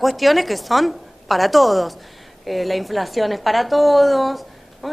Cuestiones que son para todos. Eh, la inflación es para todos,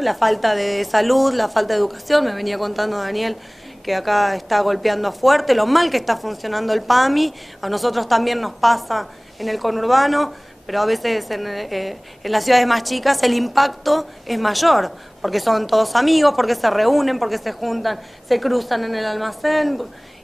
la falta de salud, la falta de educación. Me venía contando Daniel que acá está golpeando fuerte, lo mal que está funcionando el PAMI. A nosotros también nos pasa en el conurbano, pero a veces en, eh, en las ciudades más chicas el impacto es mayor, porque son todos amigos, porque se reúnen, porque se juntan, se cruzan en el almacén.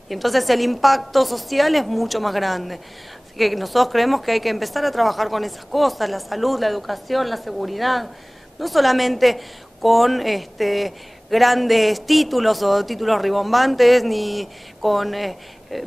Y entonces el impacto social es mucho más grande. Que nosotros creemos que hay que empezar a trabajar con esas cosas, la salud, la educación, la seguridad, no solamente con este, grandes títulos o títulos ribombantes, ni con eh,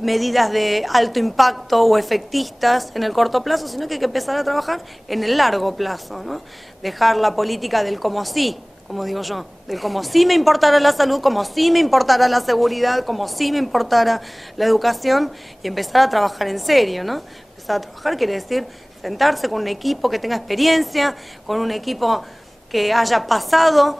medidas de alto impacto o efectistas en el corto plazo, sino que hay que empezar a trabajar en el largo plazo, ¿no? dejar la política del como sí, como digo yo, de como si me importara la salud, como si me importara la seguridad, como si me importara la educación y empezar a trabajar en serio, ¿no? Empezar a trabajar quiere decir sentarse con un equipo que tenga experiencia, con un equipo que haya pasado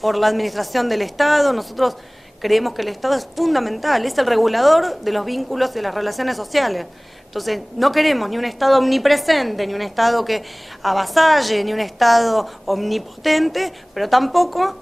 por la administración del Estado. Nosotros creemos que el Estado es fundamental, es el regulador de los vínculos y las relaciones sociales. Entonces, no queremos ni un Estado omnipresente, ni un Estado que avasalle, ni un Estado omnipotente, pero tampoco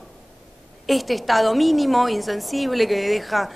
este Estado mínimo, insensible, que deja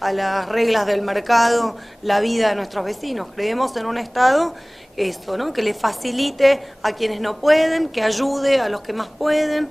a las reglas del mercado la vida de nuestros vecinos. Creemos en un Estado esto, ¿no? que le facilite a quienes no pueden, que ayude a los que más pueden,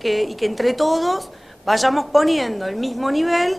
que, y que entre todos vayamos poniendo el mismo nivel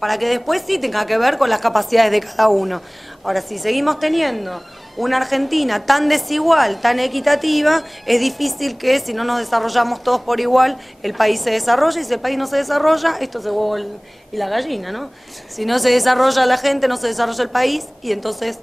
para que después sí tenga que ver con las capacidades de cada uno. Ahora, si seguimos teniendo una Argentina tan desigual, tan equitativa, es difícil que si no nos desarrollamos todos por igual, el país se desarrolle, y si el país no se desarrolla, esto se vuelve y la gallina, ¿no? Si no se desarrolla la gente, no se desarrolla el país, y entonces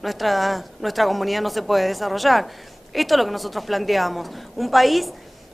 nuestra, nuestra comunidad no se puede desarrollar. Esto es lo que nosotros planteamos, un país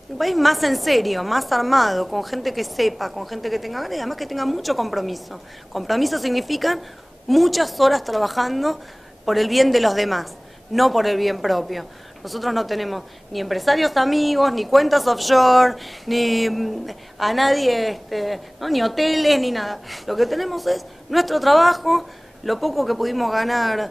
un país más en serio, más armado, con gente que sepa, con gente que tenga ganas y además que tenga mucho compromiso. Compromiso significa muchas horas trabajando por el bien de los demás, no por el bien propio. Nosotros no tenemos ni empresarios amigos, ni cuentas offshore, ni mm, a nadie, este, ni hoteles, ni nada. Lo que tenemos es nuestro trabajo, lo poco que pudimos ganar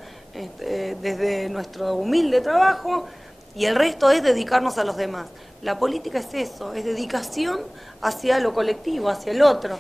este, desde nuestro humilde trabajo, y el resto es dedicarnos a los demás. La política es eso, es dedicación hacia lo colectivo, hacia el otro.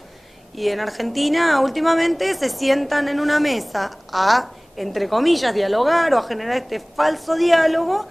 Y en Argentina últimamente se sientan en una mesa a, entre comillas, dialogar o a generar este falso diálogo,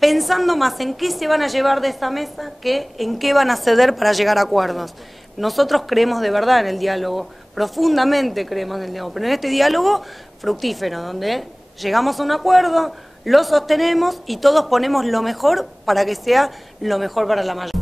pensando más en qué se van a llevar de esa mesa que en qué van a ceder para llegar a acuerdos. Nosotros creemos de verdad en el diálogo, profundamente creemos en el diálogo, pero en este diálogo fructífero, donde llegamos a un acuerdo, lo sostenemos y todos ponemos lo mejor para que sea lo mejor para la mayoría.